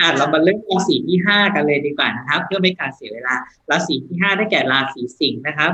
อะเรามาเริ่มราศีที่ห้ากันเลยดีกว่านะครับ เพื่อไม่การเสียเวลาราศีที่ห้าได้แก่ราศีสิงห์นะครับ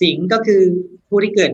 สิงห์ก็คือผู้ที่เกิด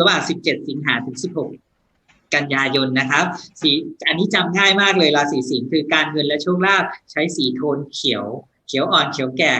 ระหว่าง 17 สิงหาถึง 16 กันยายนนะครับ สีอันนี้จำง่ายมากเลยราศีสิงห์คือการเงินและโชคลาภใช้สีโทนเขียว เขียวอ่อนเขียวแก่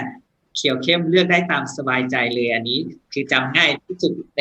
เขียวเข้มเลือกได้ตามสบายใจเลยอันนี้คือจำง่ายที่สุดใน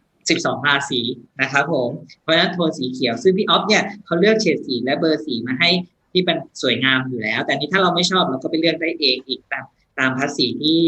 12ราศีนะครับผมเพราะฉะนั้นโทนสีเขียวซึ่งพี่ออฟเนี่ยเขาเลือกเฉดสีและเบอร์สีมาให้ ที่เป็นสวยงามอยู่แล้ว แต่นี้ถ้าเราไม่ชอบเราก็ไปเลือกได้เองอีกตามตามภาษีที่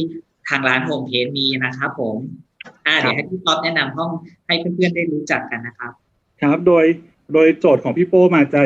ทางร้านโฮมเพจมีนะครับผมอ่าเดี๋ยวให้พี่ออฟแนะนำห้องให้เพื่อนๆได้รู้จักกันนะครับ ครับโดยโดยโจทย์ของพี่โป้มาจะ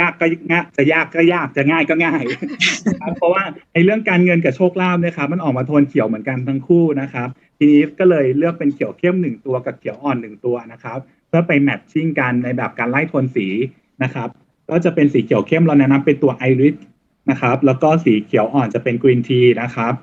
ยากก็ง่ายจะยากก็ยากจะง่ายก็ง่ายครับเพราะว่าในเรื่องการเงินกับโชคลาภเนี่ยครับมันออกมาโทนเขียวเหมือนกันทั้งคู่นะครับ ทีนี้ก็เลยเลือกเป็นเขียวเข้มหนึ่งตัวกับเขียวอ่อนหนึ่งตัวนะครับ เพื่อไปแมทชิ่งกันในแบบการไล่โทนสีนะครับ ก็จะเป็นสีเขียวเข้มเราแนะนำเป็นตัวไอริสนะครับ แล้วก็สีเขียวอ่อนจะเป็นกรีนทีนะครับ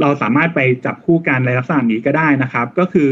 เราสามารถไปจับคู่กันในลักษณะนี้ก็ได้นะครับ ก็คือ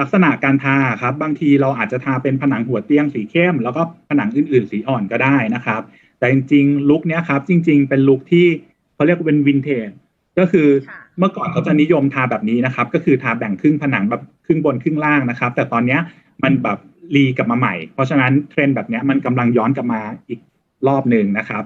ลักษณะการทาครับ บางทีเราอาจจะทาเป็นผนังหัวเตียงสีเข้ม แล้วก็ผนังอื่น ๆ สีอ่อนก็ได้นะครับ แต่จริงๆลุคเนี้ยครับ จริง ๆ เป็นลุคที่เขาเรียกว่าเป็นวินเทจก็คือค่ะเมื่อก่อนเขาจะนิยมทาแบบนี้นะครับ ก็คือทาแบ่งครึ่งผนังแบบครึ่งบนครึ่งล่างนะครับ แต่ตอนเนี้ยมันแบบ รีกลับมาใหม่ เพราะฉะนั้นเทรนด์แบบเนี้ยมันกำลังย้อนกลับมาอีกรอบหนึ่งนะครับ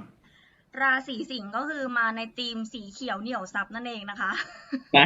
ราศีสิงห์ก็คือมาในธีมสีเขียวเหนียวซับนั่นเองนะคะได้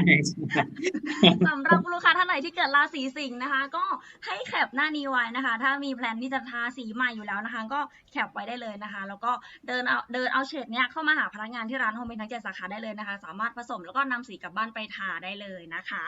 สำหรับคุณลูกค้าท่านไหนที่เกิดราศีสิงห์นะคะ ก็ให้แคปหน้านี้ไว้นะคะ ถ้ามีแพลนที่จะทาสีใหม่อยู่แล้วนะคะ ก็แคปไว้ได้เลยนะคะ แล้วก็เดินเอาเดินเอาเฉดเนี้ยเข้ามาหาพนักงานที่ร้านโฮมเมดทั้งเจ็ดสาขาได้เลยนะคะ สามารถผสมแล้วก็นำสีกลับบ้านไปทาได้เลยนะคะ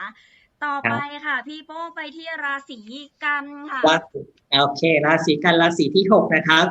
ต่อไปค่ะ พี่โป้ไปที่ราศีกันค่ะราศีโอเค ราศีกันราศีที่หกนะครับ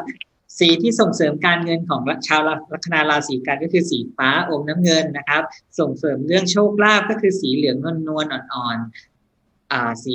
สีที่ส่งเสริมการเงินของชาวลัคนาราศีกันก็คือสีฟ้าอมน้ำเงินนะครับ ส่งเสริมเรื่องโชคลาภก็คือสีเหลืองนวลนวลๆอ่อนๆอ่าสี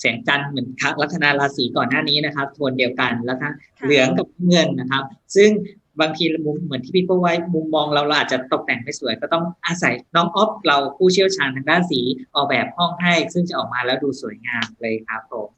แสงจันทร์เหมือนลัคนาราศีก่อนหน้านี้นะครับโทนเดียวกันแล้วทั้งค่ะเหลืองกับน้ำเงินนะครับ ซึ่ง บางทีมุมเหมือนที่พี่โป้ไว้มุมมองเราเราอาจจะตกแต่งไม่สวย ก็ต้องอาศัยน้องออฟเราผู้เชี่ยวชาญทางด้านสีออกแบบห้องให้ ซึ่งจะออกมาแล้วดูสวยงามเลยครับผม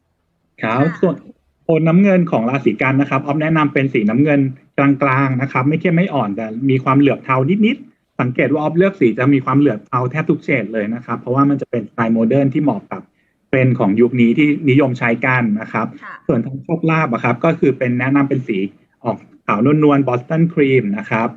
ครับส่วนโทนน้ำเงินของราศีกันนะครับออฟแนะนำเป็นสีน้ำเงินกลางๆนะครับ ไม่เข้มไม่อ่อนแต่มีความเหลือบเทานิดๆสังเกตว่าออฟเลือกสีจะมีความเหลือบเทาแทบทุกเฉดเลยนะครับ เพราะว่ามันจะเป็นสไตล์โมเดิร์นที่เหมาะกับเทรนด์ของยุคนี้ที่นิยมใช้กันนะครับค่ะส่วนทางโชคลาภอะครับ ก็คือเป็นแนะนำเป็นสีออก ขาวนวลๆบอสตันครีมนะครับ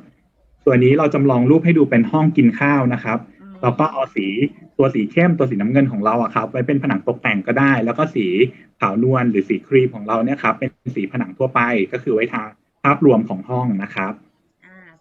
ตัวนี้เราจำลองรูปให้ดูเป็นห้องกินข้าวนะครับอืมเราก็เอาสีตัวสีเข้มตัวสีน้ำเงินของเราอะครับ ไว้เป็นผนังตกแต่งก็ได้ แล้วก็สีขาวนวลหรือสีครีมของเราเนี่ยครับเป็นสีผนังทั่วไปก็คือไว้ทาภาพรวมของห้องนะครับอ่า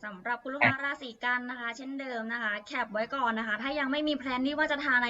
สำหรับคุณลูกค้าราศีกันนะคะ เช่นเดิมนะคะ แคปไว้ก่อนนะคะ ถ้ายังไม่มีแพลนที่ว่าจะทาใน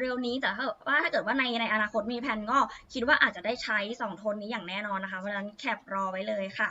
เร็วๆนี้แต่ถ้าว่าถ้าเกิดว่าในในอนาคตมีแพลนก็คิดว่าอาจจะได้ใช้สองโทนนี้อย่างแน่นอนนะคะ เพราะฉะนั้นแคปรอไว้เลยค่ะ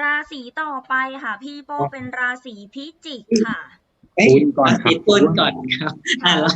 ราศีต่อไปค่ะ พี่โป้เป็นราศีพิจิกค่ะเอ้ยตุลก่อนราครับศีตุลก่อนครับอ่ารา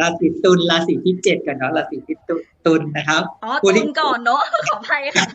ราศีตุลราศีที่เจ็ดก่อนเนาะราศีที่ตุตุลนะครับอ๋อพูดตุที่นก่อนเนอะขออภัยค่ะ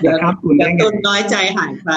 เดี๋ยวครับคุณเดี๋ได้ยวไงตุลน้อยใจหายไป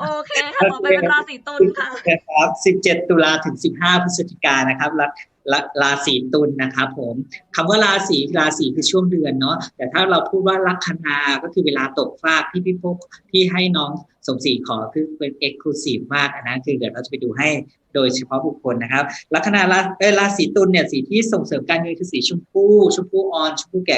โอเคค่ะต่อไปเป็นราศีตุลค่ะนะครับ17ตุลาถึง15พฤศจิกายนนะครับราราราศีตุลนะครับผมคำว่าราศีราศีคือช่วงเดือนเนาะแต่ถ้าเราพูดว่าลัคนาก็คือเวลาตกฟากที่พี่พกที่ให้น้องส มศรีขอคือเป็นเอกลูซีฟมากอันนั้นคือเดี๋ยวเราจะไปดูให้โดยเฉพาะบุคคลนะครับ ลัคนาราเอราศีตุลเนี่ยสีที่ส่งเสริมการเงินคือสีชมพูชมพูอ่อนชมพูแก่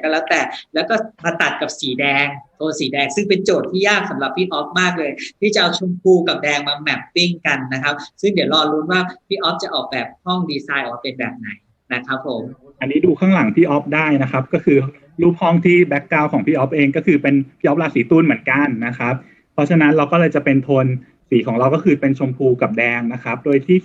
ก็แล้วแต่ แล้วก็มาตัดกับสีแดงโทนสีแดง ซึ่งเป็นโจทย์ที่ยากสำหรับพี่ออฟมากเลย ที่จะเอาชมพูกับแดงมาแมปปิ้งกันนะครับ ซึ่งเดี๋ยวรอรุ้นว่าพี่ออฟจะออกแบบห้องดีไซน์ออกเป็นแบบไหนนะครับผมอันนี้ดูข้างหลังพี่ออฟได้นะครับ ก็คือรูปห้องที่แบ็กกราวของพี่ออฟเองก็คือเป็นพี่ออฟราศีตุลเหมือนกันนะครับ เพราะฉะนั้นเราก็เลยจะเป็นโทนสีของเราก็คือเป็นชมพูกับแดงนะครับ โดยที่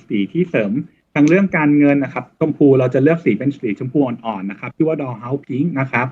สีที่เสริมทางเรื่องการเงินนะครับ ชมพูเราจะเลือกสีเป็นสีชมพูอ่อนๆนะครับที่ว่าดอเฮาส์พิงค์นะครับ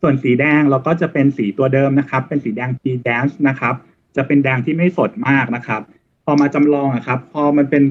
ส่วนสีแดงเราก็จะเป็นสีตัวเดิมนะครับ เป็นสีแดง P dance นะครับ จะเป็นแดงที่ไม่สดมากนะครับ พอมาจำลองอะครับ พอมันเป็น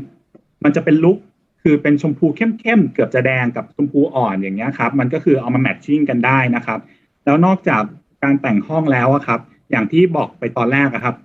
มันจะเป็นลุคคือเป็นชมพูเข้มๆเกือบจะแดงกับชมพูอ่อนอย่างเงี้ยครับ มันก็คือเอามาแมทชิ่งกันได้นะครับ แล้วนอกจากการแต่งห้องแล้วอะครับ อย่างที่บอกไปตอนแรกอะครับ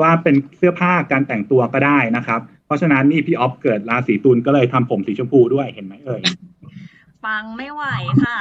ว่าเป็นเสื้อผ้าการแต่งตัวก็ได้นะครับ เพราะฉะนั้นนี่พี่ออฟเกิดราศีตุลก็เลยทำผมสีชมพูด้วยเห็นไหมเอ่ยปังไม่ไหวค่ะ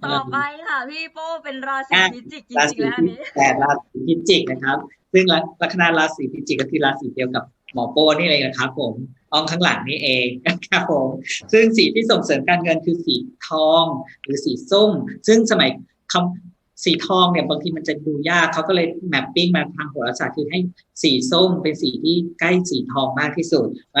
ต่อไปค่ะ พี่โป้เป็นราศีพิจิกจราริงศีๆแล้วอันที่นี้แปดราศีพิจิกนะครับ ซึ่งลัลัคนาราศีพิจิกก็คือราศีเดียวกับหมอโป้นี่เลยนะครับผมอ้อมข้างหลังนี่เองนะครับผม ซึ่งสีที่ส่งเสริมการเงินคือสีทอง หรือสีส้ม ซึ่งสมัยคำ สีทองเนี่ยบางทีมันจะดูยากเขาก็เลยแมปปิ้งมาทางโหราศาสตร์คือให้สีส้มเป็นสีที่ใกล้สีทองมากที่สุดเพราะฉะ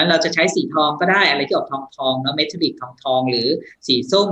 นั้นเราจะใช้สีทองก็ได้อะไรที่ออกทองทองเนาะเมทัลลิกทองทองหรือสีส้ม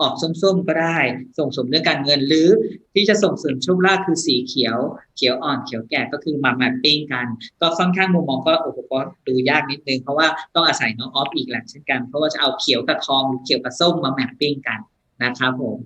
ออกส้มๆก็ได้ส่งเสริมเรื่องการเงินหรือที่จะส่งเสริมโชคลาคือสีเขียว เขียวอ่อนเขียวแก่ก็คือมาแมปปิ้งกัน ก็ค่อนข้างมุมมองก็โอ้โหก็ดูยากนิดนึงเพราะว่าต้องอาศัยน้องออฟอีกแหละเช่นกันเพราะว่าจะเอาเขียวกับทองหรือเขียวกับส้มมาแมปปิ้งกันนะครับผม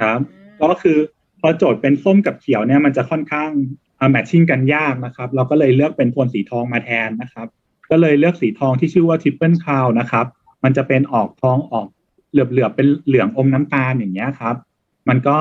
ครับ ก็คือพอโจทย์เป็นส้มกับเขียวเนี่ยมันจะค่อนข้างแมทชิ่งกันยากนะครับ เราก็เลยเลือกเป็นโทนสีทองมาแทนนะครับ ก็เลยเลือกสีทองที่ชื่อว่า Triple Crown นะครับ มันจะเป็นออกทองออกเหลือบๆเป็นเหลืองอมน้ำตาลอย่างเงี้ยครับ มันก็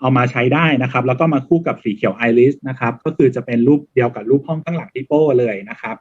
เอามาใช้ได้นะครับ แล้วก็มาคู่กับสีเขียวไอริสนะครับ ก็คือจะเป็นรูปเดียวกับรูปห้องข้างหลังที่โป้เลยนะครับ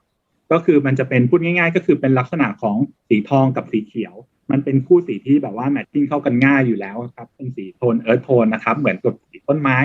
ก็คือมันจะเป็นพูดง่าย ๆ ก็คือเป็นลักษณะของสีทองกับสีเขียว มันเป็นคู่สีที่แบบว่าแมทชิ่งเข้ากันง่ายอยู่แล้วครับ เป็นสีโทนเอิร์ธโทนนะครับเหมือนกับสีต้นไม้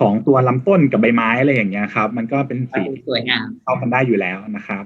ของตัวลำต้นกับใบไม้อะไรอย่างเงี้ยครับ มันก็เป็นสีสวยงามเข้ากันได้อยู่แล้วนะครับ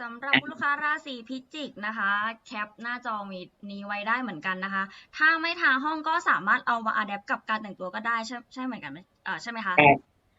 สำหรับคุณลูกค้าราศีพิจิกนะคะ แคปหน้าจอมีนี้ไว้ได้เหมือนกันนะคะ ถ้าไม่ทาห้องก็สามารถเอามาอัดแอปกับการแต่งตัวก็ได้ใช่ใช่เหมือนกันไหมอ่าใช่ไหมคะ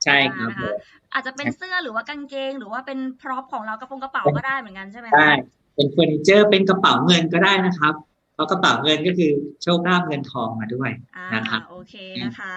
ใช่ใช่ครับนะผคะมอาจจะเป็นเสื้อหรือว่ากางเกง หรือว่าเป็นพร็อพของเรากระโปรงกระเป๋าก็ได้เหมือนกันใช่ไหมคะได้เป็นเฟอร์นิเจอร์เป็นกระเป๋าเงินก็ได้นะครับ เพราะกระเป๋าเงินก็คือโชคลาภเงินทองมาด้วยอ่านะครับโอเคนะคะ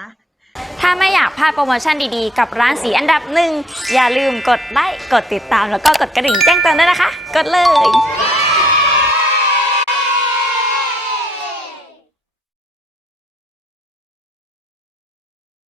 ถ้าไม่อยากพลาดโปรโมชั่นดีๆ กับร้านสีอันดับหนึ่งอย่าลืมกดไลค์กดติดตามแล้วก็กดกระดิ่งแจ้งเตือนด้วยนะคะ กดเลย